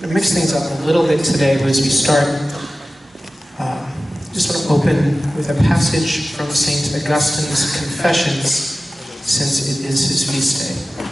to mix things up a little bit today, but as we start, uh, just want to open with a passage from St. Augustine's Confessions, since it is his feast day.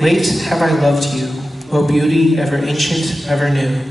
Late have I loved you, O beauty ever ancient, ever new.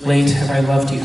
Late have I loved you.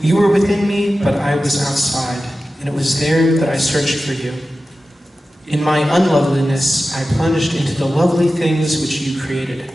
You were within me, but I was outside, and it was there that I searched for you. In my unloveliness, I plunged into the lovely things which you created.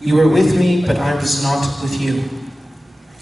You were with me, but I was not with you.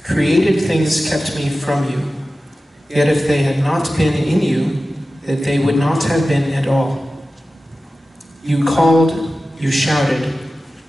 Created things kept me from you. Yet if they had not been in you, that they would not have been at all. You called, you shouted,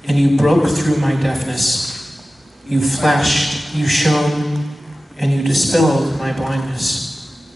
and you broke through my deafness. You flashed, you shone, and you dispelled my blindness.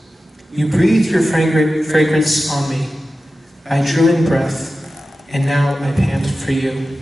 You breathed your fragrance on me I drew in breath, and now I pant for you.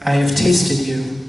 I have tasted you.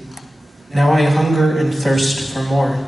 Now I hunger and thirst for more.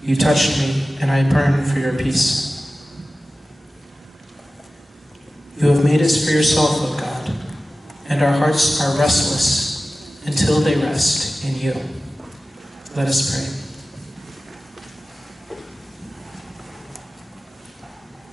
You touched me, and I burn for your peace. You have made us for yourself, O God, and our hearts are restless until they rest in you. Let us pray.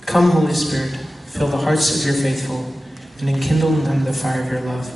Come, Holy Spirit Fill the hearts of your faithful, and enkindle in them the fire of your love.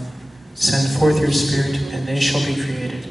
Send forth your Spirit, and they shall be created,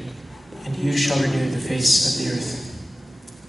and you shall renew the face of the earth.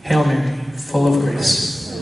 Hail Mary, full of grace.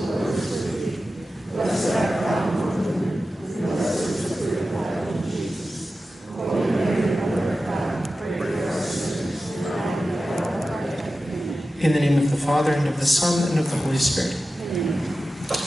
In the name of the Father, and of the Son, and of the Holy Spirit.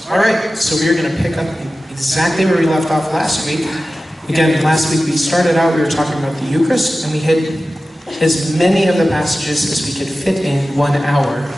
All right, so we are going to pick up exactly where we left off last week. Again, last week we started out, we were talking about the Eucharist, and we hit as many of the passages as we could fit in one hour,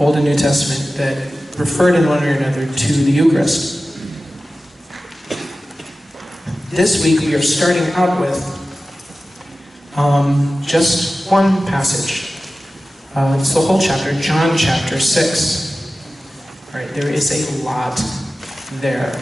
Old and New Testament, that referred in one way or another to the Eucharist. This week we are starting out with um, just one passage. Uh, it's the whole chapter, John chapter 6. All right, there is a lot there.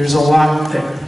There's a lot there.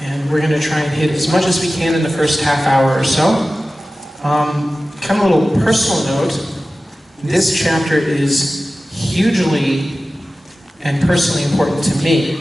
And we're going to try and hit as much as we can in the first half hour or so. Um, kind of a little personal note this chapter is hugely and personally important to me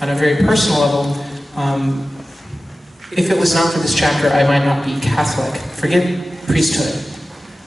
on a very personal level. Um, if it was not for this chapter, I might not be Catholic. Forget priesthood.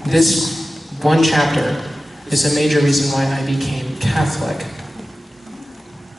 This one chapter is a major reason why I became Catholic.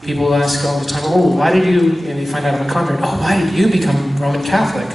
People ask all the time, oh, why did you, and they find out I'm a convert, oh, why did you become Roman Catholic?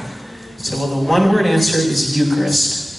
So, well, the one word answer is Eucharist.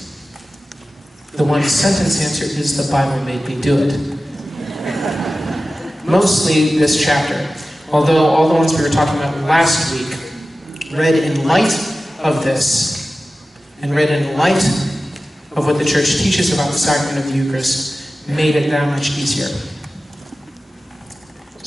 The one sentence answer is the Bible made me do it. Mostly this chapter. Although all the ones we were talking about last week read in light of this and read in light of what the church teaches about the sacrament of the Eucharist made it that much easier.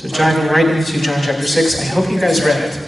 So diving right into John chapter 6. I hope you guys read it,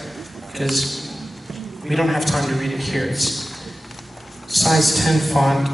because we don't have time to read it here. It's size 10 font,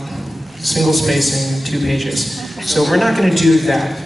single spacing, two pages. So we're not going to do that.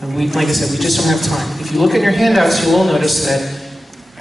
We, like I said, we just don't have time. If you look at your handouts, you will notice that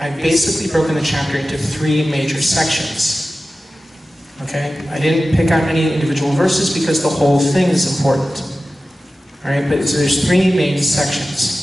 I've basically broken the chapter into three major sections. Okay? I didn't pick out any individual verses because the whole thing is important. All right, but so there's three main sections.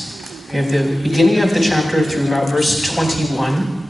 We have the beginning of the chapter through about verse 21.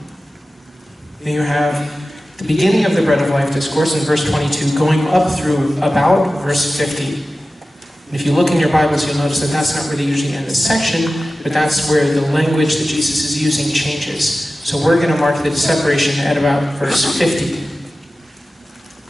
Then you have the beginning of the Bread of Life discourse in verse 22, going up through about verse 50. And if you look in your Bibles, you'll notice that that's not where they usually end the section, but that's where the language that Jesus is using changes. So we're going to mark the separation at about verse 50.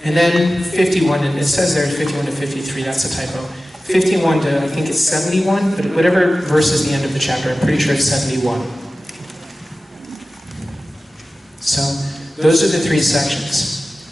And then 51, and it says there 51 to 53, that's a typo. 51 to, I think it's 71, but whatever verse is the end of the chapter, I'm pretty sure it's 71. So, those are the three sections.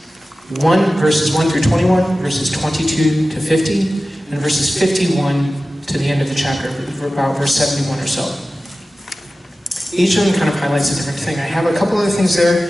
1, verses 1 through 21, verses 22 to 50, and verses 51 to the end of the chapter, about verse 71 or so. Each of them kind of highlights a different thing. I have a couple other things there.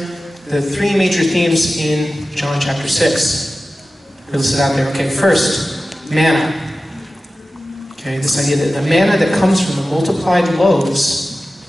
The three major themes in John chapter 6 are listed out there. Okay, first, manna. Okay, this idea that the manna that comes from the multiplied loaves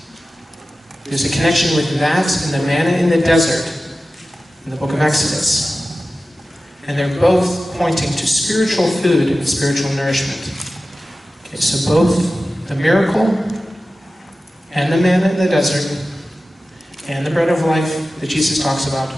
There's a connection with that and the manna in the desert in the book of Exodus. And they're both pointing to spiritual food and spiritual nourishment. Okay, so both the miracle and the manna in the desert and the bread of life that Jesus talks about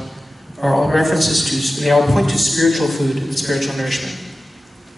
are all references to, they all point to spiritual food and spiritual nourishment.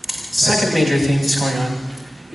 Second major theme that's going on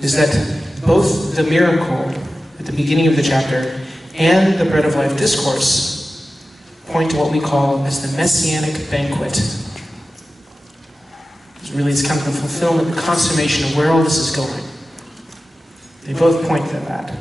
is that both the miracle at the beginning of the chapter and the bread of life discourse point to what we call as the messianic banquet. It's really, it's kind of the fulfillment, the consummation of where all this is going. They both point to that.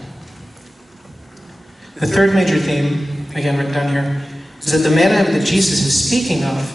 The third major theme, again written down here, is that the manna that Jesus is speaking of,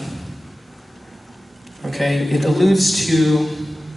okay, it alludes to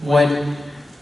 what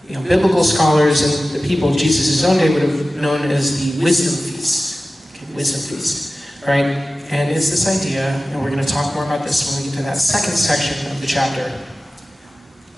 you know, biblical scholars and the people of Jesus' own day would have known as the wisdom feast. Okay, wisdom feast. Right? And it's this idea, and we're going to talk more about this when we get to that second section of the chapter,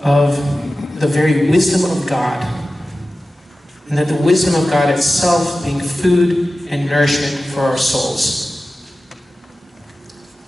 of the very wisdom of God. And that the wisdom of God itself being food and nourishment for our souls.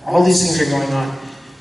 All these things are going on.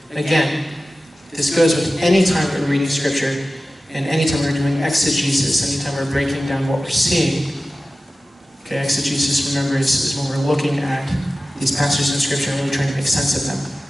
And again, this goes with any time we're reading scripture and anytime we're doing exegesis, anytime we're breaking down what we're seeing. Okay, exegesis, remember, is, is when we're looking at these passages in scripture and really trying to make sense of them.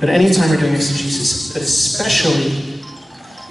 But anytime we're doing exegesis, but especially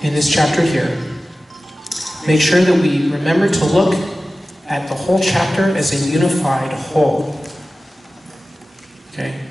in this chapter here, make sure that we remember to look at the whole chapter as a unified whole. Okay?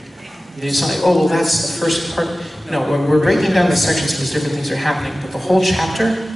It's not like, oh, well, that's the first part. No, we're, we're breaking down the sections because different things are happening, but the whole chapter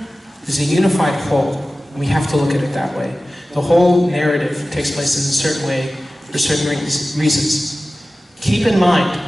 is a unified whole. We have to look at it that way. The whole narrative takes place in a certain way for certain reasons. Keep in mind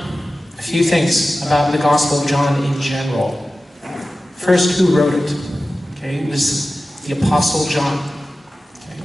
a few things about the Gospel of John in general. First, who wrote it? Okay, it was the Apostle John.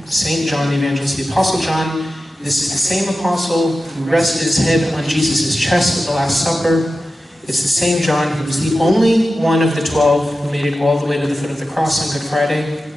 Saint John the Evangelist. The Apostle John, this is the same apostle who rested his head on Jesus' chest at the Last Supper. It's the same John who was the only one of the twelve who made it all the way to the foot of the cross on Good Friday.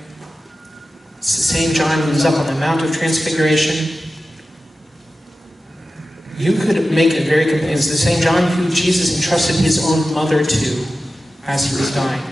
It's the same John who was up on the Mount of Transfiguration. You could make a very compelling. It's the same John who Jesus entrusted his own mother to as he was dying.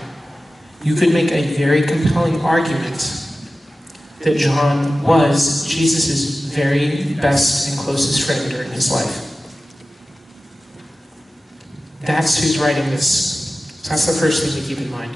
You could make a very compelling argument that John was Jesus' very best and closest friend during his life. That's who's writing this. That's the first thing to keep in mind.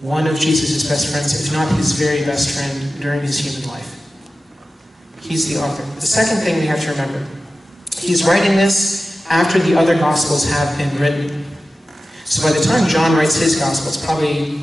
One of Jesus' best friends, if not his very best friend during his human life. He's the author. The second thing we have to remember he's writing this after the other Gospels have been written. So by the time John writes his Gospel, it's probably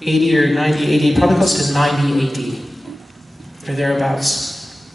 80 or 90 AD, probably close to 90 AD, or thereabouts.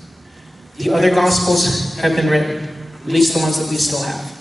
The other Gospels have been written, at least the ones that we still have.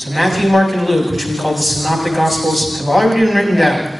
So Matthew, Mark, and Luke, which we call the Synoptic Gospels, have already been written down.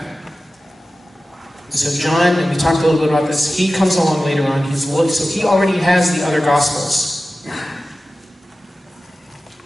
So John, and we talked a little bit about this, he comes along later on. He's looked, so he already has the other Gospels.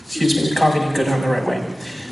Excuse me, the coffee didn't go down the right way.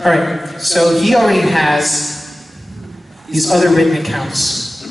All right, so he already has these other written accounts.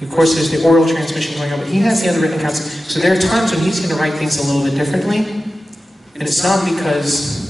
Of course, there's the oral transmission going on, but he has the other written accounts. So there are times when he's going to write things a little bit differently, and it's not because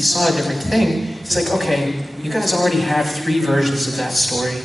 he saw a different thing. He's like, okay, you guys already have three versions of that story.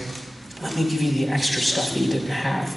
Let me give you the extra stuff that you didn't have.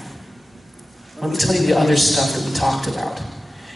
Let me tell you the other stuff that we talked about.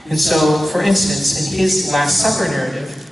And so, for instance, in his Last Supper narrative,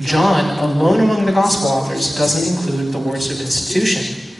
John, alone among the gospel authors, doesn't include the words of institution.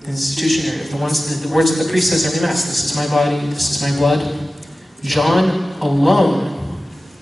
The institution narrative, the ones, the, the words that the priest says every mass. This is my body. This is my blood. John alone,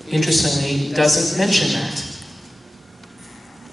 interestingly, doesn't mention that.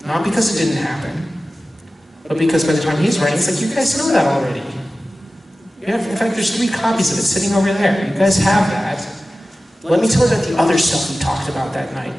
Not because it didn't happen, but because by the time he's writing, it's like, you guys know that already. Have, in fact, there's three copies of it sitting over there. You guys have that. Let me tell you about the other stuff we talked about that night.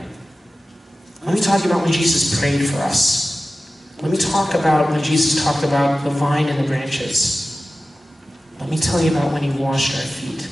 Let me talk about when Jesus prayed for us. Let me talk about when Jesus talked about the vine and the branches. Let me tell you about when he washed our feet.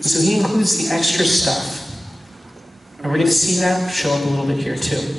So he includes the extra stuff and we're going to see that show up a little bit here too.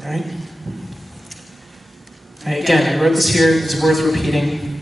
All right? Again, I wrote this here, it's worth repeating.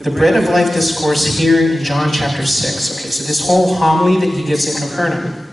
the bread of life discourse here in John chapter 6. Okay, so this whole homily that he gives in Capernaum,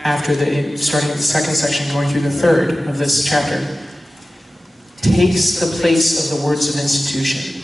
after the starting the second section, going through the third of this chapter, takes the place of the words of institution.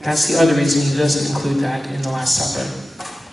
That's the other reason he doesn't include that in the Last Supper.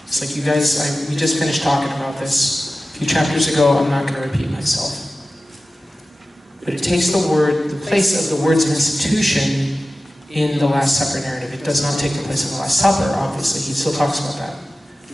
It's like you guys, I, we just finished talking about this a few chapters ago. I'm not going to repeat myself. But it takes the word, the place of the words of institution in the Last Supper narrative. It does not take the place of the Last Supper, obviously. He still talks about that.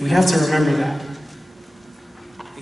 We have to remember that.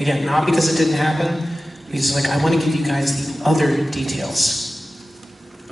Again, not because it didn't happen, He's like I want to give you guys the other details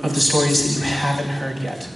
of the stories that you haven't heard yet,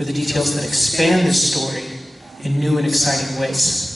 or the details that expand this story in new and exciting ways.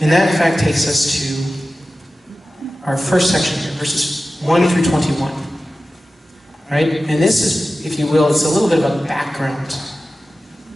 And that, in fact, takes us to our first section here, verses 1 through 21. Right? And this is, if you will, it's a little bit of a background.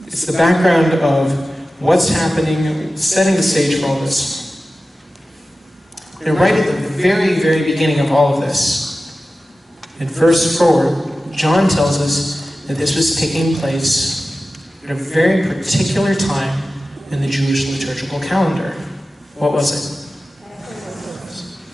It's the background of what's happening, setting the stage for all this. And right at the very, very beginning of all of this, in verse 4, John tells us that this was taking place at a very particular time in the Jewish liturgical calendar. What was it?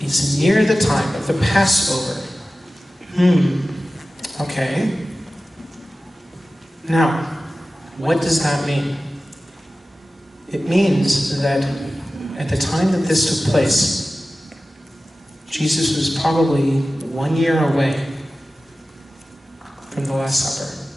It's near the time of the Passover. Hmm. Okay. Now, what does that mean? It means that at the time that this took place, Jesus was probably one year away from the Last Supper.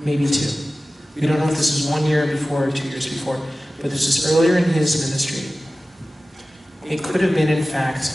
Maybe two. We don't know if this is one year before or two years before, but this is earlier in his ministry. It could have been, in fact,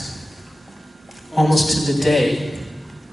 almost to the day,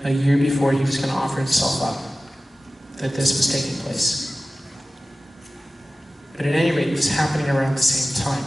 a year before he was going to offer himself up, that this was taking place. But at any rate, it was happening around the same time.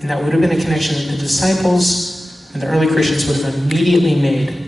And that would have been a connection that the disciples and the early Christians would have immediately made.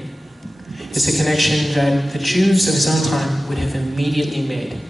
It's a connection that the Jews of his own time would have immediately made.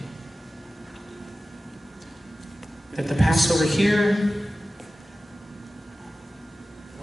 That the Passover here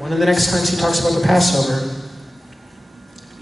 one of the next times he talks about the Passover,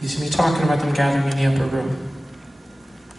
he's going to be talking about them gathering in the upper room.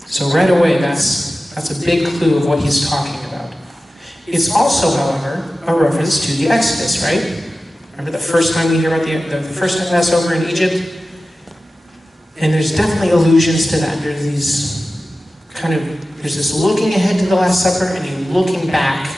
So right away, that's, that's a big clue of what he's talking about. It's also, however, a reference to the Exodus, right? Remember the first time we hear about the, the, the first Passover in Egypt? And there's definitely allusions to that. There's these kind of, there's this looking ahead to the Last Supper and a looking back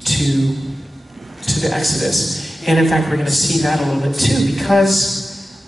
to, to the Exodus. And in fact, we're going to see that a little bit too, because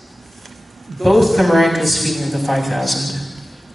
both the miraculous feeding of the 5,000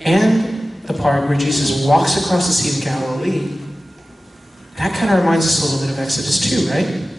and the part where Jesus walks across the Sea of Galilee, that kind of reminds us a little bit of Exodus too, right?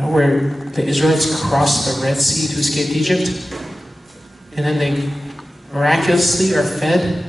Know, where the Israelites crossed the Red Sea to escape Egypt, and then they miraculously are fed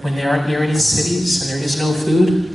when they aren't near any cities and there is no food.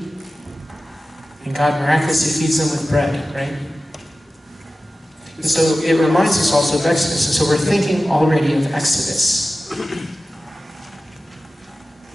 And God miraculously feeds them with bread, right? And so it reminds us also of Exodus. And so we're thinking already of Exodus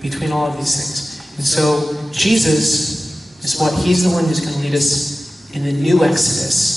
between all of these things. And so Jesus is what he's the one who's going to lead us in the new Exodus.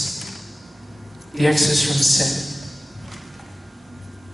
The Exodus from sin.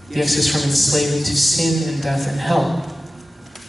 The Exodus from enslavement to sin and death and hell.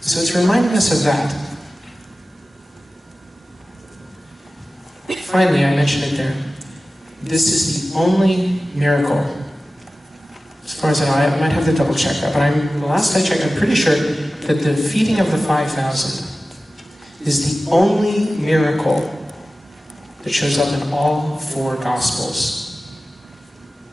So it's reminding us of that. Finally, I mentioned it there. This is the only miracle, as far as I know, I might have to double check that, but I'm, the last I checked, I'm pretty sure that the feeding of the 5,000 is the only miracle that shows up in all four Gospels.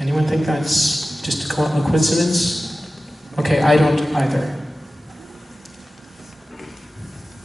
Anyone think that's just a coincidence? Okay, I don't either.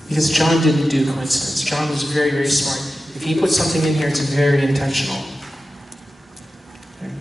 Because John didn't do coincidence. John was very, very smart. If he put something in here, it's very intentional.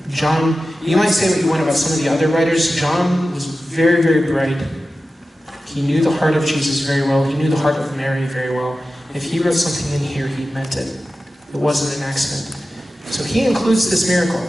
John, you might say what you want about some of the other writers. John was very, very bright. He knew the heart of Jesus very well. He knew the heart of Mary very well. If he wrote something in here, he meant it. It wasn't an accident. So he includes this miracle.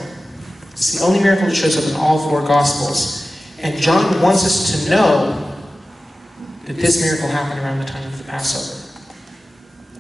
It's the only miracle that shows up in all four Gospels. And John wants us to know that this miracle happened around the time of the Passover.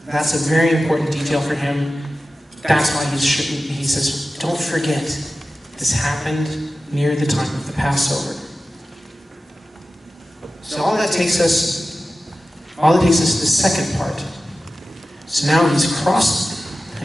That's a very important detail for him. That's why he says, don't forget, this happened near the time of the Passover. So all that takes us, all that takes us to the second part. So now he's crossed,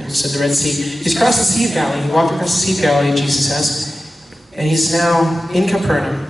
said the Red Sea. He's crossed the Sea of Galilee. He walked across the Sea of Galilee, Jesus says, and he's now in Capernaum,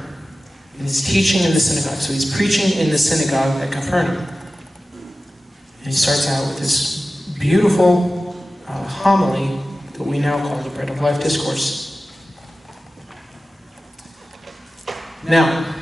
and he's teaching in the synagogue. So he's preaching in the synagogue at Capernaum. And he starts out with this beautiful uh, homily that we now call the Bread of Life Discourse. Now,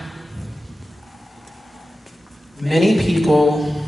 many people,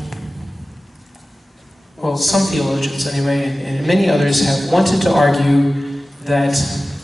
well, some theologians anyway, and, and many others have wanted to argue that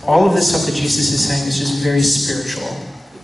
all of this stuff that Jesus is saying is just very spiritual.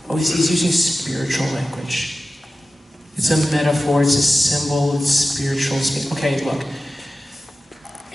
Oh, he's, he's using spiritual language. It's a metaphor, it's a symbol, it's spiritual. Okay, look.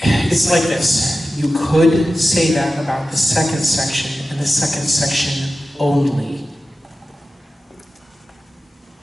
It's like this. You could say that about the second section and the second section only.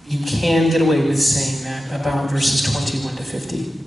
You can get away with saying that about verses 21 to 50.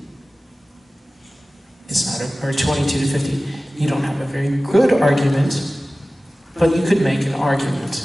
It's not a, or 22 to 50. You don't have a very good argument, but you could make an argument.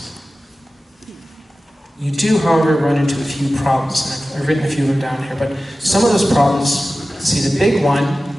You do, however, run into a few problems, and I've written a few of them down here, but some of those problems, see, the big one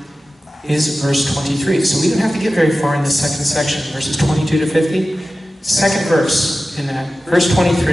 is verse 23. So we don't have to get very far in the second section, verses 22 to 50. Second verse in that, verse 23,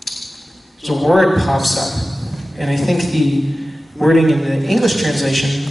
there's a word pops up, and I think the wording in the English translation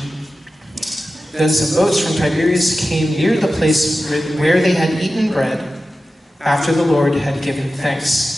then some boats from Tiberias came near the place where they had eaten bread after the Lord had given thanks.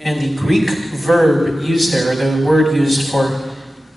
And the Greek verb used there, or the word used for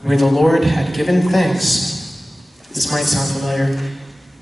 where the Lord had given thanks, this might sound familiar,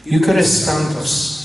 Eucharistos.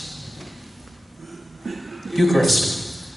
Eucharist.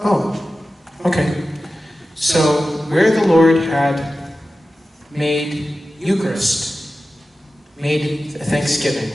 Oh, okay. So, where the Lord had made Eucharist, made Thanksgiving.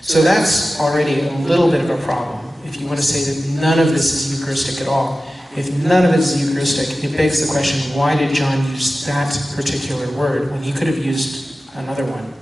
So that's already a little bit of a problem if you want to say that none of this is Eucharistic at all. If none of it is Eucharistic, it begs the question why did John use that particular word when he could have used another one?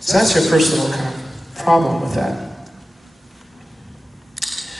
So that's your first little kind of problem with that.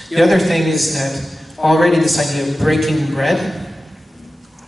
The other thing is that already this idea of breaking bread,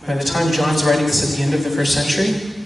by the time John's writing this at the end of the first century,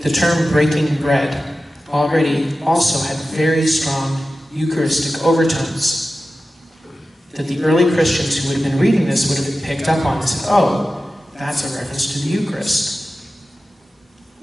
the term breaking bread already also had very strong Eucharistic overtones that the early Christians who would have been reading this would have picked up on and said, oh, that's a reference to the Eucharist.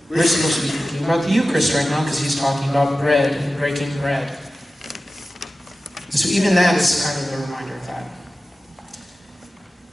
We're supposed to be thinking about the Eucharist right now because he's talking about bread and breaking bread. So even that is kind of a reminder of that.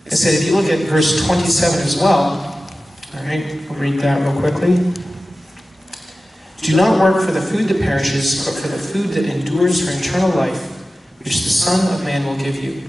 I said, if you look at verse 27 as well, all right, we'll read that real quickly. Do not work for the food that perishes, but for the food that endures for eternal life which the Son of Man will give you.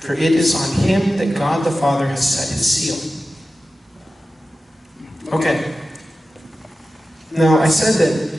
For it is on him that God the Father has set his seal. Okay. Now, I said that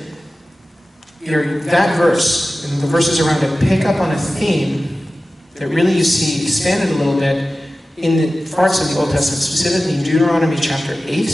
that verse and the verses around it pick up on a theme that really you see expanded a little bit in the parts of the Old Testament, specifically Deuteronomy chapter 8,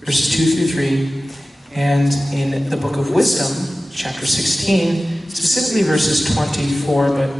verses 2 through 3, and in the book of Wisdom, chapter 16, specifically verses 24, but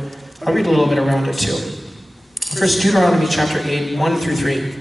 I'll read a little bit around it too. First, Deuteronomy chapter 8, 1 through 3.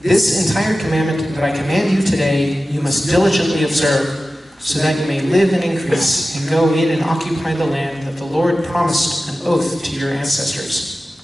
This entire commandment that I command you today, you must diligently observe, so that you may live and increase, and go in and occupy the land that the Lord promised an oath to your ancestors.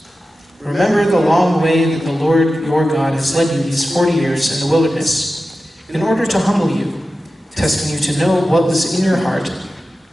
Remember the long way that the Lord your God has led you these forty years in the wilderness, in order to humble you, testing you to know what was in your heart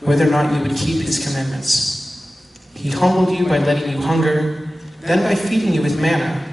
whether or not you would keep his commandments. He humbled you by letting you hunger, then by feeding you with manna,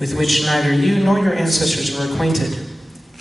with which neither you nor your ancestors were acquainted,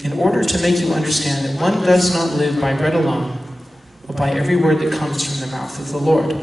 in order to make you understand that one does not live by bread alone, but by every word that comes from the mouth of the Lord.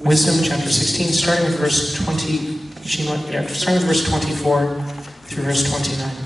Wisdom chapter 16, starting with verse 20, starting with verse 24 through verse 29.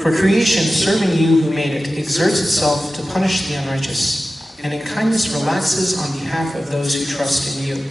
For creation, serving you who made it, exerts itself to punish the unrighteous, and in kindness relaxes on behalf of those who trust in you.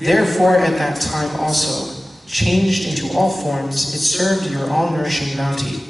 Therefore, at that time also, changed into all forms, it served your all-nourishing bounty,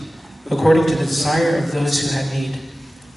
according to the desire of those who had need.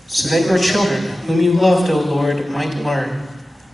so that your children, whom you loved, O Lord, might learn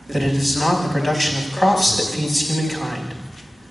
that it is not the production of crops that feeds humankind,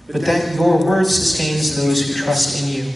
but that your word sustains those who trust in you.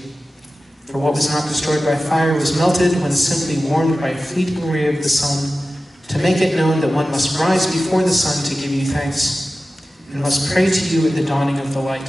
For what was not destroyed by fire was melted when simply warmed by a fleeting ray of the sun, to make it known that one must rise before the sun to give you thanks, and must pray to you at the dawning of the light.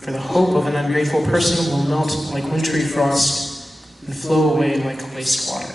For the hope of an ungrateful person will melt like wintry frost and flow away like waste water.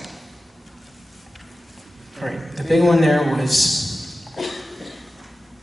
All right, the big one there was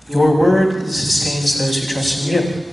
your word sustains those who trust in you.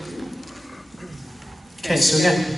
Okay, so again,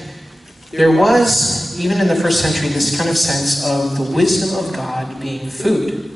there was, even in the first century, this kind of sense of the wisdom of God being food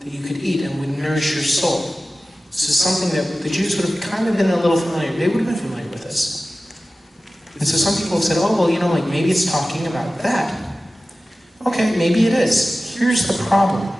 that you could eat and would nourish your soul. This is something that the Jews would have kind of been a little familiar. They would have been familiar with this. And so some people have said, oh, well, you know, like maybe it's talking about that. Okay, maybe it is. Here's the problem.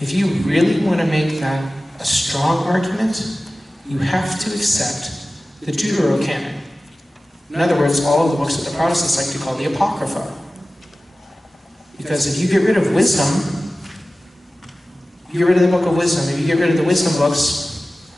If you really want to make that a strong argument, you have to accept the Deuterocanon. In other words, all of the books that the Protestants like to call the Apocrypha. Because if you get rid of wisdom, you get rid of the book of wisdom, if you get rid of the wisdom books,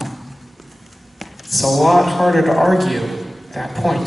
it's a lot harder to argue that point.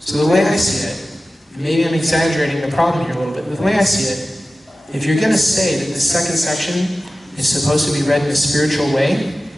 So the way I see it, maybe I'm exaggerating the problem here a little bit, but the way I see it, if you're going to say that the second section is supposed to be read in a spiritual way,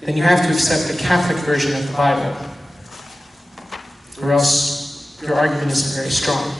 then you have to accept the Catholic version of the Bible, or else your argument isn't very strong.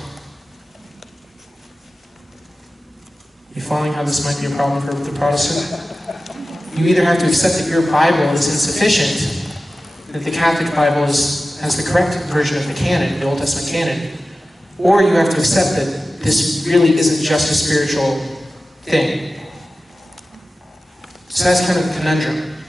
You following how this might be a problem for the Protestant? You either have to accept that your Bible is insufficient that the Catholic Bible is, has the correct version of the canon, the Old Testament canon, or you have to accept that this really isn't just a spiritual thing. So that's kind of a conundrum.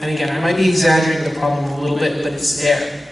And again, I might be exaggerating the problem a little bit, but it's there.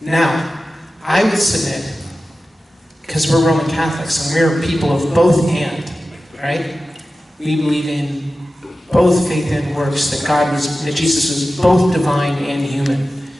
Now, I would submit, because we're Roman Catholics and we're people of both and, right? We believe in both faith and works, that God was, that Jesus was both divine and human.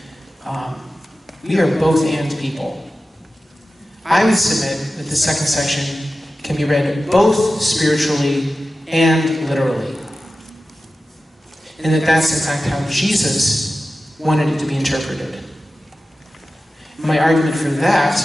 Um, we are both and people. I would submit that the second section can be read both spiritually and literally. And that that's in fact how Jesus wanted it to be interpreted. My argument for that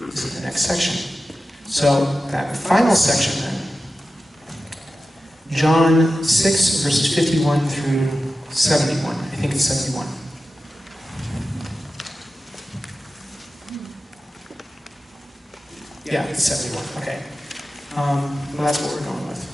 is in the next section. So, that final section then John 6, verses 51 through 71. I think it's 71. Yeah, it's 71. Okay. Um, well, that's what we're going with.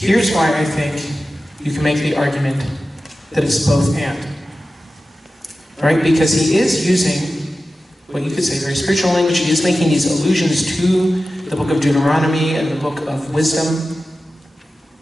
Here's why I think you can make the argument that it's both and. Right? Because he is using what you could say very spiritual language. He is making these allusions to the book of Deuteronomy and the book of wisdom.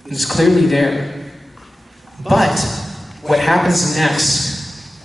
It's clearly there. But what happens next,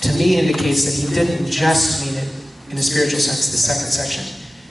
to me, indicates that he didn't just mean it in a spiritual sense, the second section.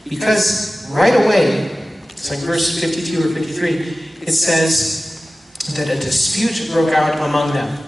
Because right away, it's like verse 52 or 53, it says that a dispute broke out among them.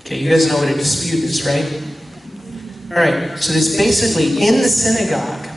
Okay, you guys know what a dispute is, right? All right, so there's basically in the synagogue,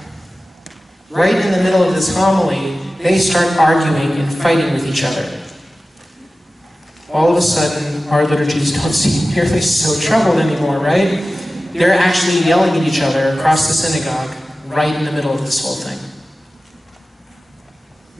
right in the middle of this homily, they start arguing and fighting with each other. All of a sudden, our liturgies don't seem nearly so troubled anymore, right? They're actually yelling at each other across the synagogue right in the middle of this whole thing.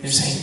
They're saying,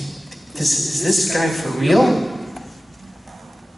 this, is this guy for real?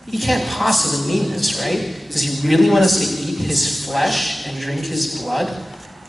He can't possibly mean this, right? Does he really want us to eat his flesh and drink his blood?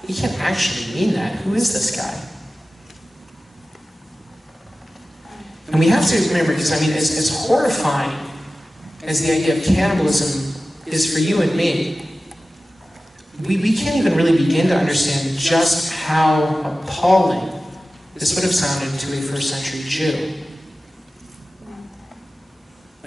He can't actually mean that. Who is this guy? And we have to remember, because I mean, as, as horrifying as the idea of cannibalism is for you and me, we, we can't even really begin to understand just how appalling this would have sounded to a first century Jew.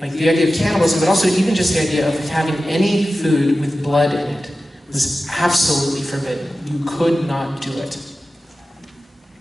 Like the idea of cannibalism, but also even just the idea of having any food with blood in it was absolutely forbidden. You could not do it.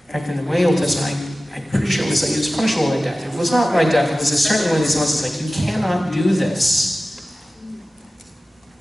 In fact, in the way Old Testament, I'm pretty sure it was like it was punishable by death. It was not by death. It was certainly one of these that's like, you cannot do this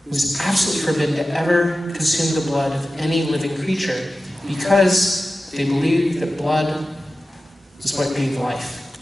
It was absolutely forbidden to ever consume the blood of any living creature because they believed that blood was what gave life.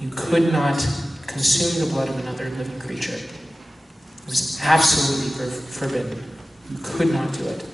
You could not consume the blood of another living creature. It was absolutely forbidden. You could not do it.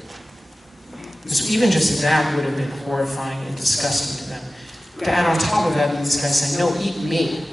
So even just that would have been horrifying and disgusting to them. To add on top of that, these guys saying, no, eat me.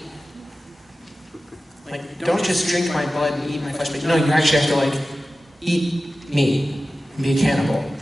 Like, don't just drink my blood and eat my flesh, but no, you actually have to, like, eat me and be a cannibal.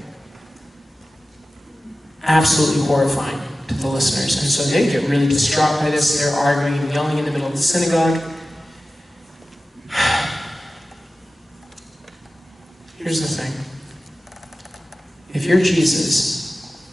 Absolutely horrifying to the listeners. And so they get really distraught by this. They're arguing and yelling in the middle of the synagogue. Here's the thing if you're Jesus,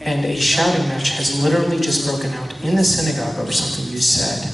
and a shouting match has literally just broken out in the synagogue over something you said,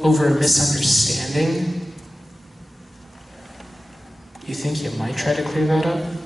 over a misunderstanding, you think you might try to clear that up?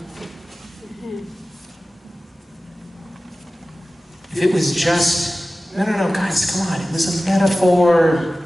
It was just, no, no, no, guys, come on, it was a metaphor.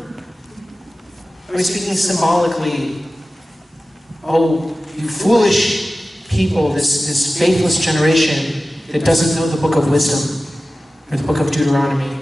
I was speaking symbolically. Oh, you foolish people, this, this faithless generation that doesn't know the book of wisdom or the book of Deuteronomy.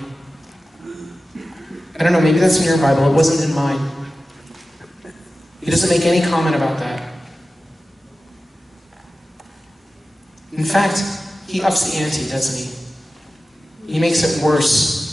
I don't know, maybe that's in your Bible. It wasn't in mine. He doesn't make any comment about that. In fact, he ups the ante, doesn't he? He makes it worse.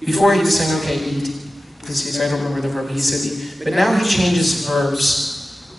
Before he was saying, okay, eat, because I don't remember the verb he said, but now he changes verbs.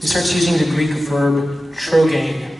He starts using the Greek verb trogein.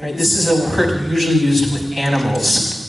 Right? This is a word usually used with animals.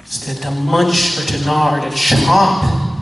It's to, to munch or to gnaw or to chomp.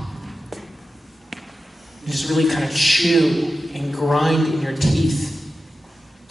You just really kind of chew and grind in your teeth.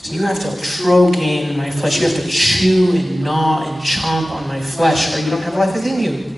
So you have to trogein my flesh. You have to chew and gnaw and chomp on my flesh, or you don't have life within you.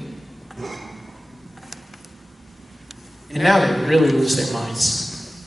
And now they really lose their minds.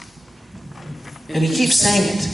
And he keeps saying it.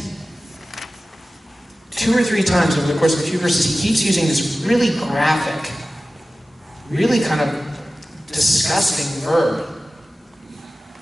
Two or three times over the course of a few verses, he keeps using this really graphic, really kind of disgusting verb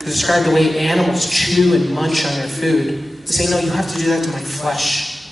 to describe the way animals chew and munch on their food. To say, no, you have to do that to my flesh.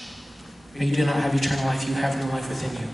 Or you do not have eternal life, you have no life within you.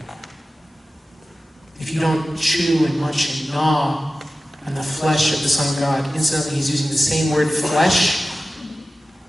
If you don't chew and munch and gnaw on the flesh of the Son of God, incidentally, he's using the same word flesh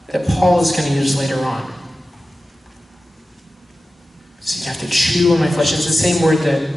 that Paul is going to use later on. So you have to chew on my flesh. It's the same word that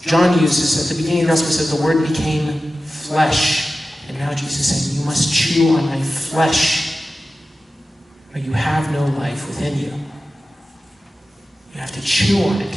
John uses at the beginning of the gospel. says the word became flesh. And now Jesus is saying, You must chew on my flesh, or you have no life within you. You have to chew on it.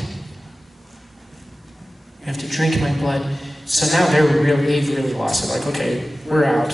You have to drink my blood. So now they're really, they've really lost it. Like, okay, we're out.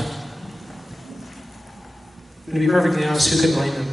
to be perfectly honest, who could blame them?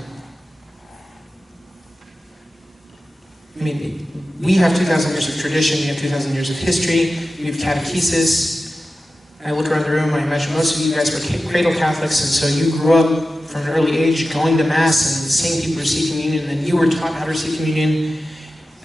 I mean, we have 2,000 years of tradition, we have 2,000 years of history, we have catechesis. I look around the room, I imagine most of you guys were cradle Catholics, and so you grew up from an early age going to Mass and seeing people receive communion, and you were taught how to receive communion.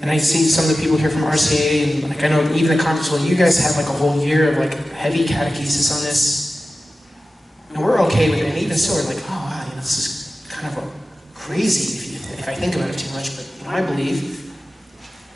And I see some of the people here from RCIA, and like I know even the conference, well, you guys have like a whole year of like heavy catechesis on this. And we're okay with it, and even so, we're like, oh wow, you know, this is kind of crazy if, you, if I think about it too much, but you know, I believe.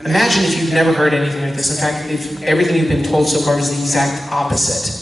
Imagine if you've never heard anything like this. In fact, if everything you've been told so far is the exact opposite.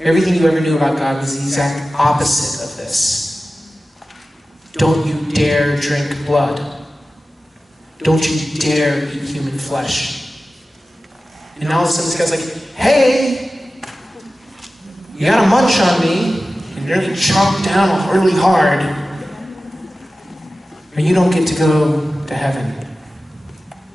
Everything you ever knew about God was the exact opposite of this. Don't you dare drink blood. Don't you dare eat human flesh. And now all of a sudden this guy's like, hey, you got a munch on me and you're really chomp down really hard. Or you don't get to go to heaven.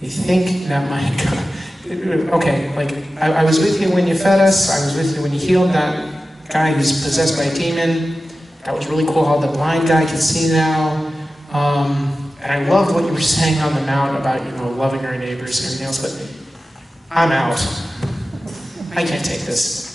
You think that might go. Okay, like, I, I, was with you when you fed us, I was with you when you healed that guy who's possessed by a demon. That was really cool how the blind guy can see now. Um, and I loved what you were saying on the Mount about, you know, loving our neighbors and everything else, but I'm out. I can't take this.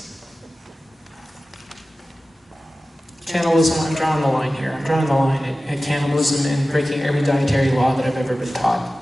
Cannibalism, I'm drawing the line here. I'm drawing the line at, at cannibalism and breaking every dietary law that I've ever been taught.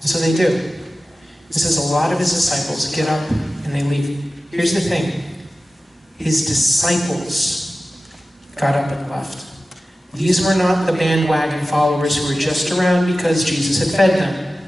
So they do. It says a lot of his disciples get up and they leave. Here's the thing his disciples got up and left. These were not the bandwagon followers who were just around because Jesus had fed them.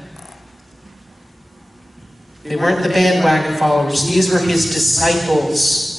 They weren't the bandwagon followers, these were his disciples.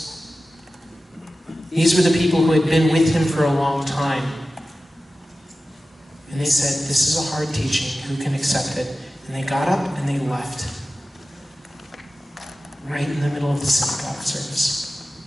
These were the people who had been with him for a long time. And they said, This is a hard teaching. Who can accept it? And they got up and they left. Right in the middle of the synagogue service.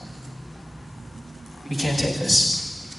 We can't take this.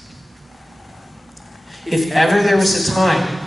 If ever there was a time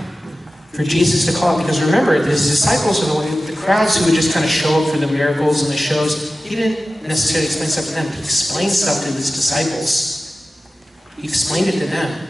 for Jesus to call, because remember, his disciples are the, one, the crowds who would just kind of show up for the miracles and the shows. He didn't necessarily explain stuff to them. He explained stuff to his disciples. He explained it to them.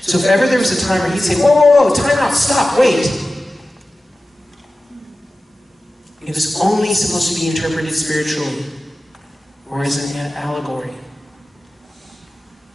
So if ever there was a time where he'd say, whoa, whoa, whoa, time out, stop, wait. It was only supposed to be interpreted spiritually or as an allegory.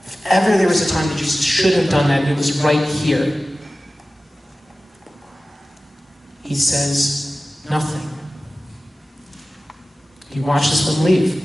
If ever there was a time that Jesus should have done that, it was right here. He says nothing. He watches them leave.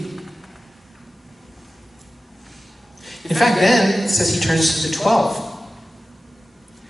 In fact, then it says he turns to the twelve.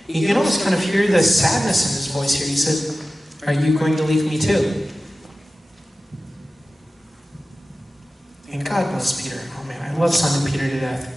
You can almost kind of hear the sadness in his voice here. He says, Are you going to leave me too? And God bless Peter. Oh man, I love Simon Peter to death.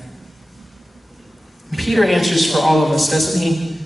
Peter answers for all of us, doesn't he?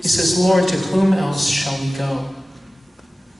He says, Lord, to whom else shall we go?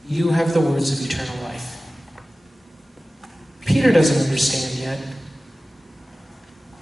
You have the words of eternal life. Peter doesn't understand yet.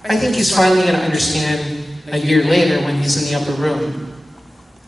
I think he's finally going to understand a year later when he's in the upper room.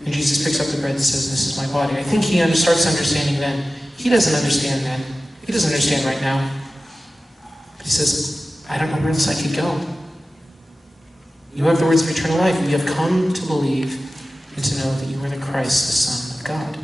And Jesus picks up the bread and says, This is my body. I think he starts understanding then. He doesn't understand then. He doesn't understand right now. He says, I don't know where else I could go. You have the words of eternal life. You have come to believe and to know that you are the Christ, the Son of God.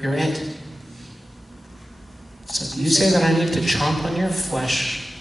You're it. So if you say that I need to chomp on your flesh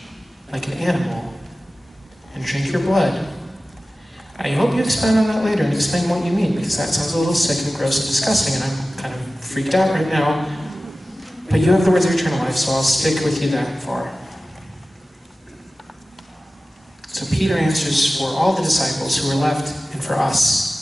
like an animal and drink your blood, I hope you expand on that later and explain what you mean, because that sounds a little sick and gross and disgusting, and I'm kind of freaked out right now. But you have the words of eternal life, so I'll stick with you that far. So Peter answers for all the disciples who are left and for us.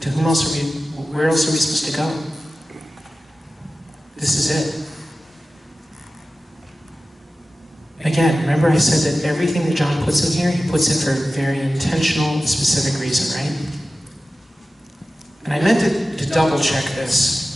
To whom else are we, where else are we supposed to go? This is it. Again, remember I said that everything that John puts in here, he puts in for a very intentional, specific reason, right? And I meant to, to double check this.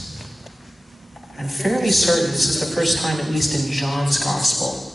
I'm fairly certain this is the first time, at least in John's gospel,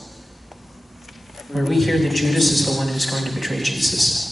where we hear that Judas is the one who's going to betray Jesus.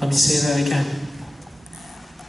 Let me say that again.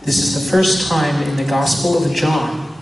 This is the first time in the Gospel of John,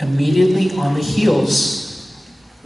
immediately on the heels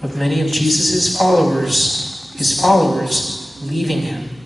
of many of Jesus' followers, his followers leaving him.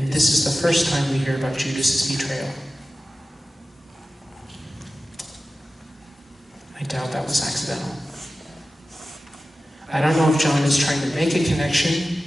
And this is the first time we hear about Judas' betrayal. I doubt that was accidental. I don't know if John is trying to make a connection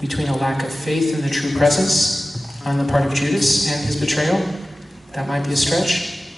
between a lack of faith in the true presence on the part of Judas and his betrayal. That might be a stretch.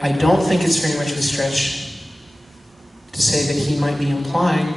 I don't think it's very much of a stretch to say that he might be implying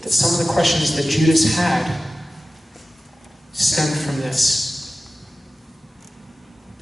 that some of the questions that Judas had stemmed from this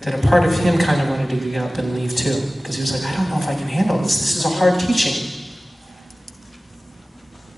that a part of him kind of wanted to get up and leave too, because he was like, I don't know if I can handle this. This is a hard teaching.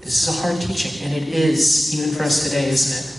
This is a hard teaching, and it is, even for us today, isn't it?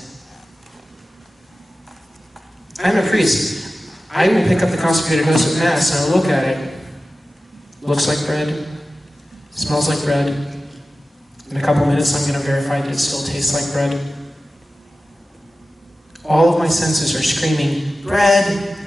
I'm a priest. I will pick up the consecrated host of Mass and I'll look at it. Looks like bread, smells like bread. In a couple minutes, I'm going to verify that it still tastes like bread. All of my senses are screaming, bread,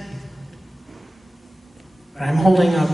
but I'm holding up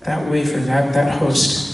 that wafer, that, that host.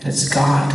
And it's God.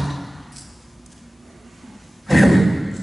I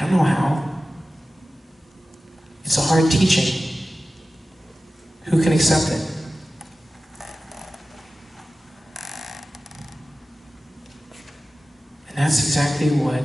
don't know how. It's a hard teaching. Who can accept it? Exactly what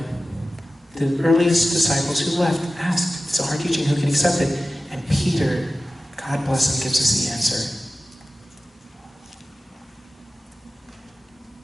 the earliest disciples who left asked. It's hard teaching, who can accept it? And Peter, God bless him, gives us the answer.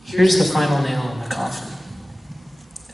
Here's the final nail in the coffin.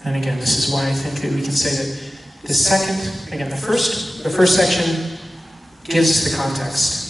And again, this is why I think that we can say that the second, again, the first, the first section gives us the context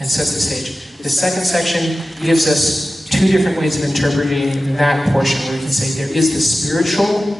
and sets the stage. The second section gives us two different ways of interpreting that portion, where we can say there is the spiritual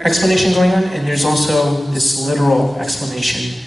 explanation going on, and there's also this literal explanation.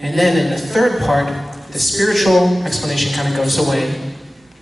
And then in the third part, the spiritual explanation kind of goes away.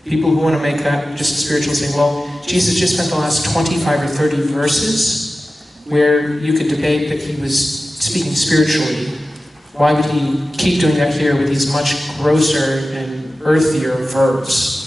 People who want to make that just a spiritual say, well, Jesus just spent the last 25 or 30 verses where you could debate that he was speaking spiritually. Why would he keep doing that here with these much grosser and earthier verbs?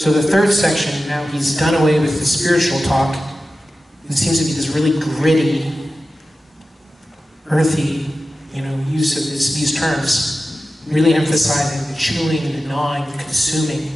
So the third section, now he's done away with the spiritual talk. It seems to be this really gritty, earthy, you know, use of this, these terms, really emphasizing the chewing the gnawing, the consuming.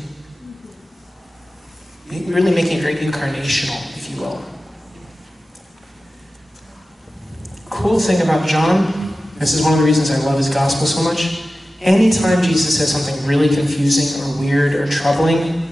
Really making it very incarnational, if you will. Cool thing about John, this is one of the reasons I love his gospel so much. Anytime Jesus says something really confusing or weird or troubling,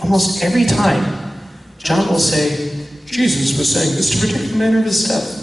Almost every time, John will say, Jesus was saying this to predict the manner of his death.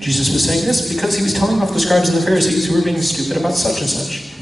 Jesus was saying this because he was telling off the scribes and the Pharisees who were being stupid about such and such.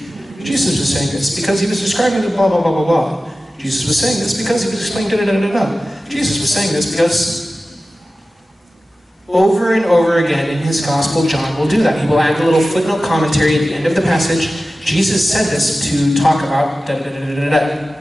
Jesus was saying this because he was describing the blah, blah, blah, blah, blah. Jesus was saying this because he was explaining da da da da da. Jesus was saying this because over and over again in his gospel, John will do that. He will add a little footnote commentary at the end of the passage. Jesus said this to talk about da da da da da da.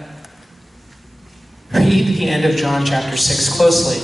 Read the end of John chapter 6 closely.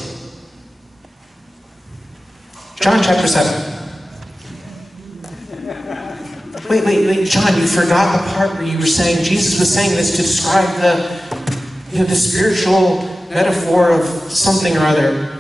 John chapter 7. Wait, wait, wait, John, you forgot the part where you were saying Jesus was saying this to describe the, you know, the spiritual metaphor of something or other.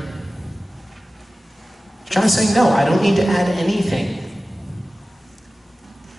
John is saying, no, I don't need to add anything.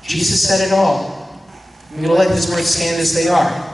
Jesus said it all. I'm going to let his words stand as they are.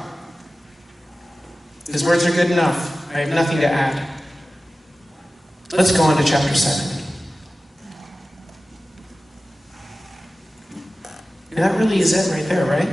His words are good enough. I have nothing to add. Let's go on to chapter 7. And that really is it right there, right?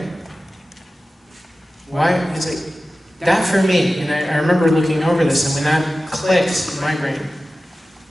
Why? It's like, that for me, and I, I remember looking over this, and when that clicked in my brain,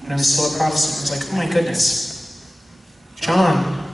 when I was still a Protestant, I was like, oh my goodness. John,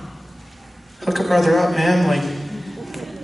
hook a brother up, man. Like,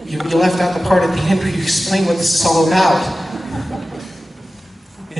you, you left out the part at the end where you explain what this is all about.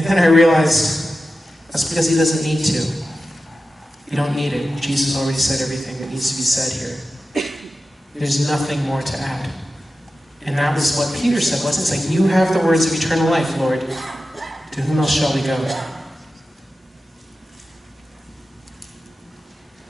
Then I realized that's because he doesn't need to. You don't need it. Jesus already said everything that needs to be said here. There's nothing more to add. And that was what Peter said, wasn't it? It's like, you have the words of eternal life, Lord. To whom else shall we go?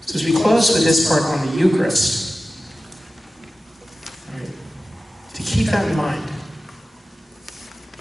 So as we close with this part on the Eucharist, right, to keep that in mind,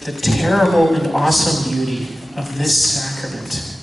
the terrible and awesome beauty of this sacrament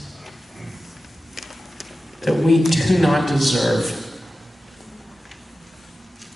that we do not deserve.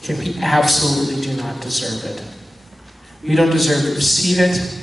Okay, we absolutely do not deserve it. We don't deserve to receive it.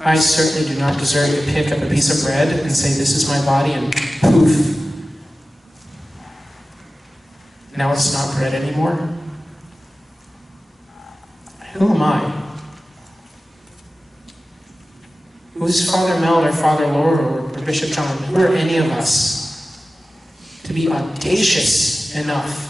I certainly do not deserve to pick up a piece of bread and say, This is my body, and poof. Now it's not bread anymore. Who am I? Who's Father Mel or Father Laura or Bishop John? Who are any of us to be audacious enough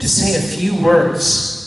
to say a few words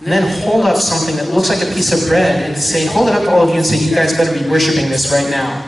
and then hold up something that looks like a piece of bread and say, hold it up to all of you and say, you guys better be worshiping this right now.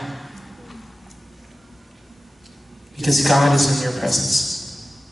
Because God is in your presence.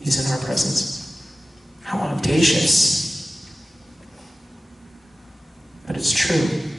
He's in our presence. How audacious. But it's true.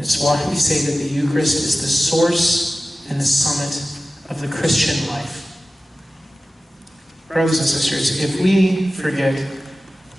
It's why we say that the Eucharist is the source and the summit of the Christian life. Brothers and sisters, if we forget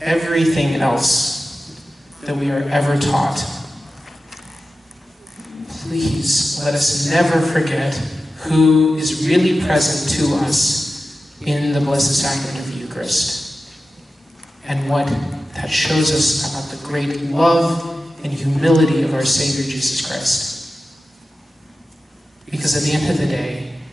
everything else that we are ever taught, please let us never forget who is really present to us in the Blessed Sacrament of the Eucharist and what that shows us about the great love and humility of our Savior Jesus Christ. Because at the end of the day,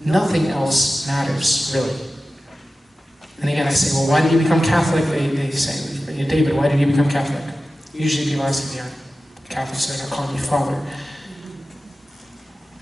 nothing else matters, really. And again, I say, well, why did you become Catholic? They, they say, David, why did you become Catholic? Usually people ask me, I'm Catholic, so they're not calling me father.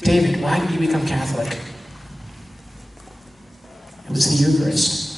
David, why did you become Catholic? It was the Eucharist.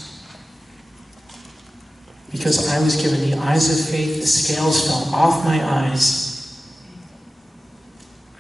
Because I was given the eyes of faith, the scales fell off my eyes.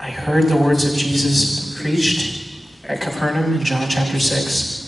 I heard the words of Jesus preached at Capernaum in John chapter 6.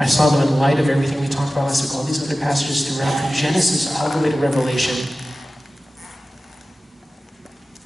I saw them in light of everything we talked about last week, all these other passages throughout, from Genesis all the way to Revelation.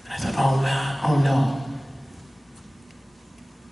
And I thought, oh man, oh no.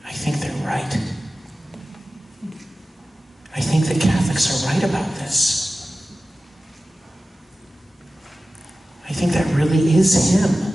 I think they're right. I think the Catholics are right about this. I think that really is him.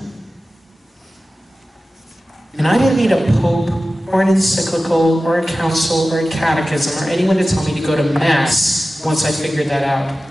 And I didn't need a pope or an encyclical or a council or a catechism or anyone to tell me to go to Mass once I figured that out.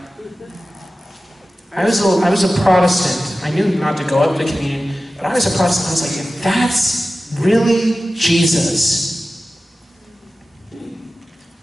I was a, I was a Protestant. I knew not to go up to communion, but I was a Protestant. I was like, if that's really Jesus,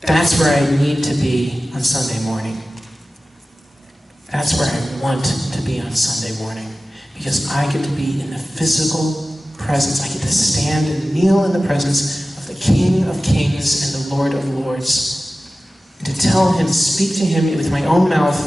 that's where I need to be on Sunday morning. That's where I want to be on Sunday morning. Because I get to be in the physical presence. I get to stand and kneel in the presence of the King of Kings and the Lord of Lords. To tell him, speak to him with my own mouth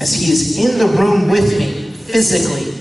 as he is in the room with me, physically.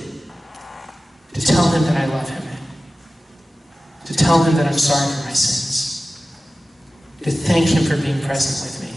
To tell him that I love him. To tell him that I'm sorry for my sins to thank Him for being present with me.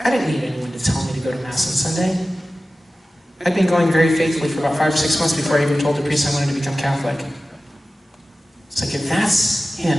I didn't need anyone to tell me to go to Mass on Sunday. I'd been going very faithfully for about five or six months before I even told the priest I wanted to become Catholic. It's like, if that's Him,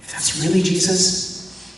if that's really Jesus,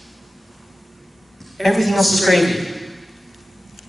everything else is gravy.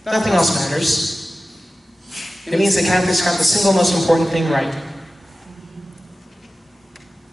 Nothing else matters. It means the Catholics got the single most important thing right.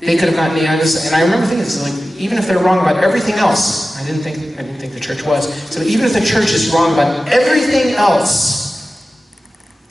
They could have gotten the answer, and I remember thinking like, even if they're wrong about everything else, I didn't think I didn't think the church was. So even if the church is wrong about everything else,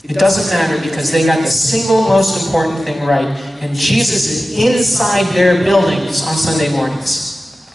it doesn't matter because they got the single most important thing right. And Jesus is inside their buildings on Sunday mornings.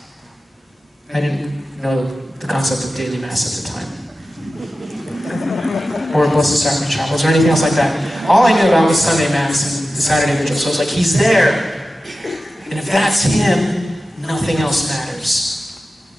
I didn't know the concept of daily mass at the time. or Blessed Sacrament chapels or anything else like that. All I knew about was Sunday Mass and the Saturday Vigil. So I was like, He's there. And if that's Him, nothing else matters.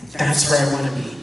And that's where I want to be.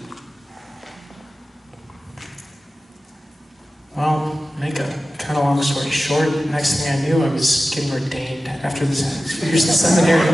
Well, make a kind of long story short, next thing I knew, I was getting ordained after this years in seminary.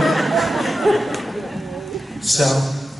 so,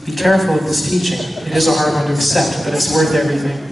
be careful with this teaching. It is a hard one to accept, but it's worth everything.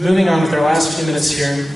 Moving on with our last few minutes here,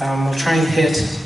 um, we'll try and hit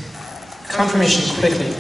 confirmation quickly.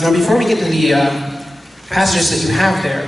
Now, before we get to the uh, passages that you have there,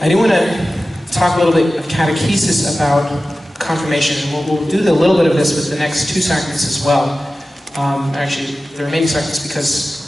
I do want to talk a little bit of catechesis about confirmation. We'll, we'll do a little bit of this with the next two sacraments as well. Um, actually, the remaining sacraments, because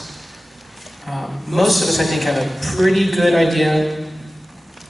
um, most of us, I think, have a pretty good idea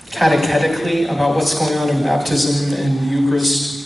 catechetically about what's going on in baptism and Eucharist.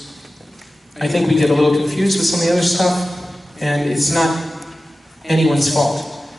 I think we get a little confused with some of the other stuff, and it's not anyone's fault.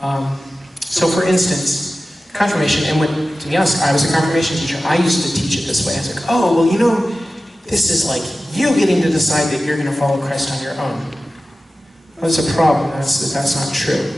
Um, so, for instance, confirmation, and when, to be honest, I was a confirmation teacher, I used to teach it this way. I was like, oh, well, you know, this is like you getting to decide that you're going to follow Christ on your own. That's a problem. That's, that's not true.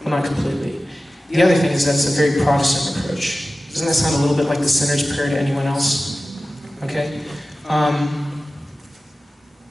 Well, not completely. The other thing is that's a very Protestant approach. Doesn't that sound a little bit like the sinner's prayer to anyone else? Okay? Um,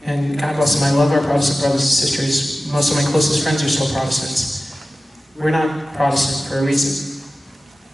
and God bless them, I love our Protestant brothers and sisters. Most of my closest friends are still Protestants. We're not Protestant for a reason.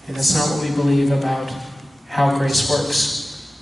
And that's not what we believe about how grace works.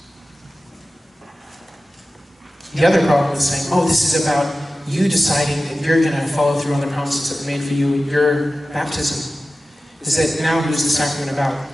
The other problem is saying, oh, this is about you deciding that you're going to follow through on the promises that were made for you in your baptism. Is that now who's the sacrament about?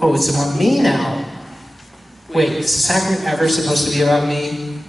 Oh, it's about me now. Wait, is the sacrament ever supposed to be about me?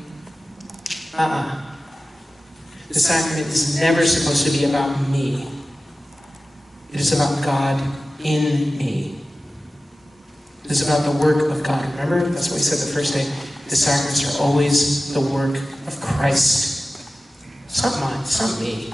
Uh-uh. The sacrament is never supposed to be about me. It is about God in me. It is about the work of God. Remember? That's what we said the first day. The sacraments are always the work of Christ. It's not mine, it's not me.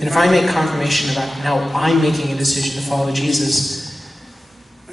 And if I make confirmation about now I'm making a decision to follow Jesus,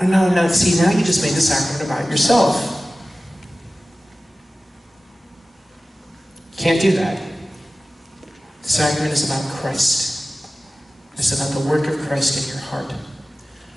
no, no, see, now you just made the sacrament about yourself. Can't do that. The sacrament is about Christ. It's about the work of Christ in your heart.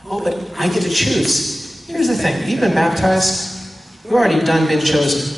Oh, but I get to choose. Here's the thing you've been baptized, you've already done been chosen.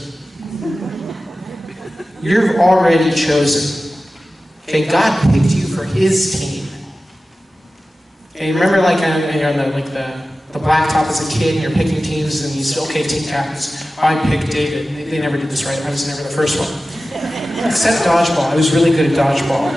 You've already chosen. Okay, God picked you for His team. Okay, remember like on, on the like the the blacktop as a kid, and you're picking teams, and you say, okay, team captains. I picked David. They, they never did this right. I was never the first one. Except dodgeball. I was really good at dodgeball.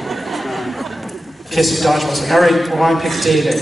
Kiss dodgeball. I was like, all right, well, I picked David.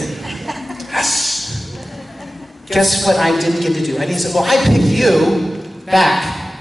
Yes. Guess what I didn't get to do? I didn't say, well, I picked you back.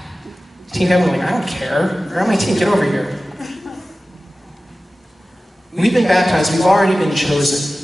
Team Kevin like, I don't care. You're on my team. Get over here. We've been baptized. We've already been chosen.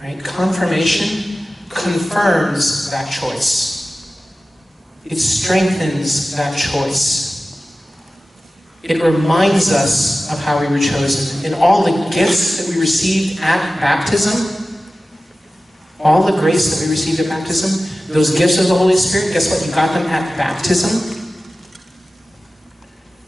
Right? Confirmation confirms that choice. It strengthens that choice. It reminds us of how we were chosen. And all the gifts that we received at baptism, all the grace that we received at baptism, those gifts of the Holy Spirit, guess what? You got them at baptism.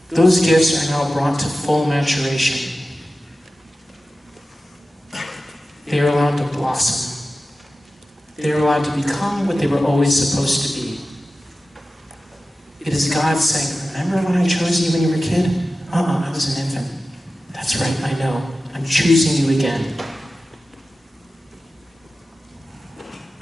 Those gifts are now brought to full maturation. They are allowed to blossom. They are allowed to become what they were always supposed to be. It is God saying, Remember when I chose you when you were a kid? Uh uh I was an infant. That's right, I know. I'm choosing you again.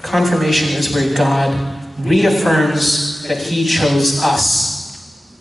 Confirmation is where God reaffirms that He chose us.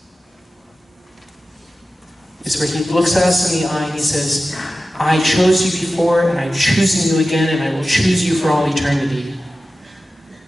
It's where He looks at us in the eye and He says, I chose you before, and I'm choosing you again, and I will choose you for all eternity.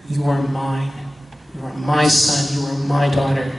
You are mine. You are my son. You are my daughter.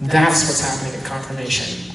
That's what's happening at confirmation.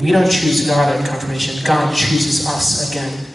We don't choose God at confirmation. God chooses us again.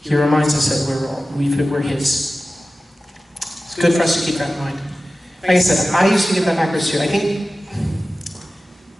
He reminds us that we're, we, we're His. It's good for us to keep that in mind. Like I said, I used to get that backwards too. I think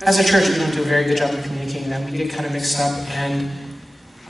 as a church, we don't do a very good job of communicating that. We get kind of mixed up, and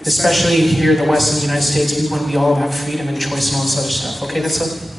especially here in the West in the United States, we want to be all about freedom and choice and all this other stuff. Okay, that's a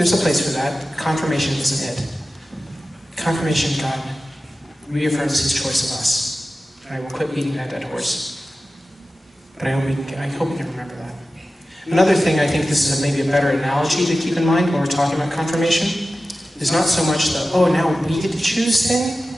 there's a place for that. Confirmation isn't it. Confirmation, God reaffirms His choice of us. And I will quit beating that dead horse. But I hope we can, I hope remember that. Another thing, I think this is maybe a better analogy to keep in mind when we're talking about confirmation, is not so much the, oh, now we get to choose thing,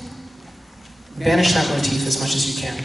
Banish that motif as much as you can.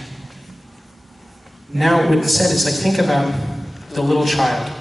Now, what said, is like think about the little child.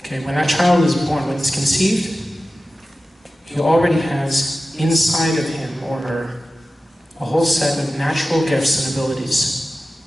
Okay, when that child is born, when it's conceived, he already has inside of him or her a whole set of natural gifts and abilities.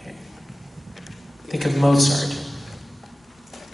Okay. Think of Mozart.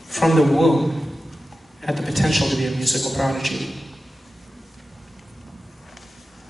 From the womb, had the potential to be a musical prodigy.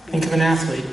Think of an athlete.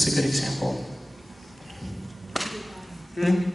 That's a good example. Hmm?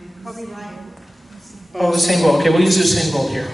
Oh, Usain Bolt. Okay, we'll use Usain Bolt here.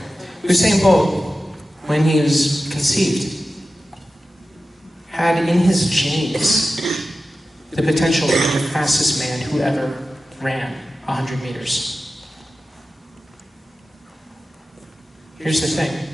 Usain Bolt, when he was conceived, had in his genes the potential to be the fastest man who ever ran 100 meters. Here's the thing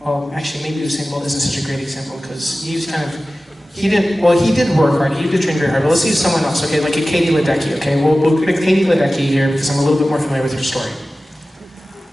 well, actually, maybe Usain Bolt isn't such a great example because he's kind of, he didn't, well, he did work hard, he did train very hard, but let's use someone else, okay, like a Katie Ledecky, okay? We'll, we'll pick Katie Ledecky here because I'm a little bit more familiar with her story.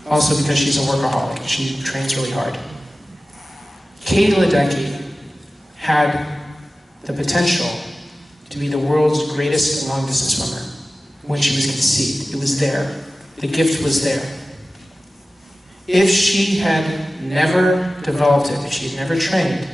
Also because she's a workaholic, she trains really hard. Katie Ledecky had the potential to be the world's greatest long distance swimmer when she was conceived. It was there. The gift was there. If she had never developed it, if she had never trained,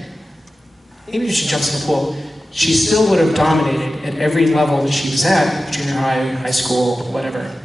even if she jumps in the pool, she still would have dominated at every level that she was at, junior high, high school, whatever.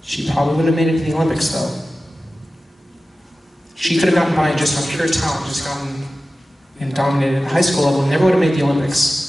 She probably would have made it to the Olympics, though. She could have gotten by just on pure talent, just gotten and dominated at high school level, and never would have made the Olympics.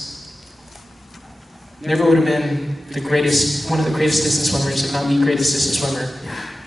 never would have been the greatest, one of the greatest distance swimmers, if not the greatest distance swimmer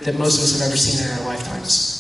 that most of us have ever seen in our lifetimes.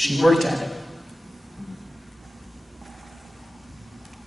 She worked at it.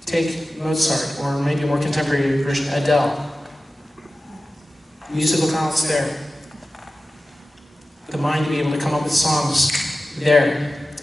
Take Mozart, or maybe a more contemporary version, Adele. Musical talent's there. The mind to be able to come up with songs, there.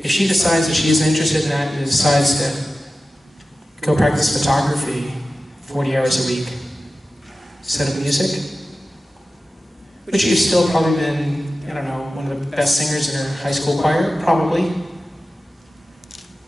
If she decides that she isn't interested in that and decides to go practice photography 40 hours a week instead of music, she have still probably been, I don't know, one of the best singers in her high school choir? Probably.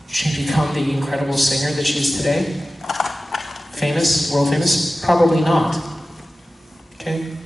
She become the incredible singer that she is today? Famous, world famous? Probably not. Okay?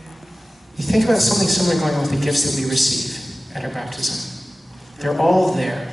You think about something similar going on with the gifts that we receive at our baptism. They're all there.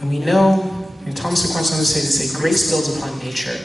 And we know, and Thomas Aquinas on say grace builds upon nature.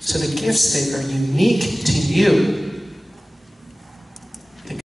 So the gifts that are unique to you